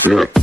spirit.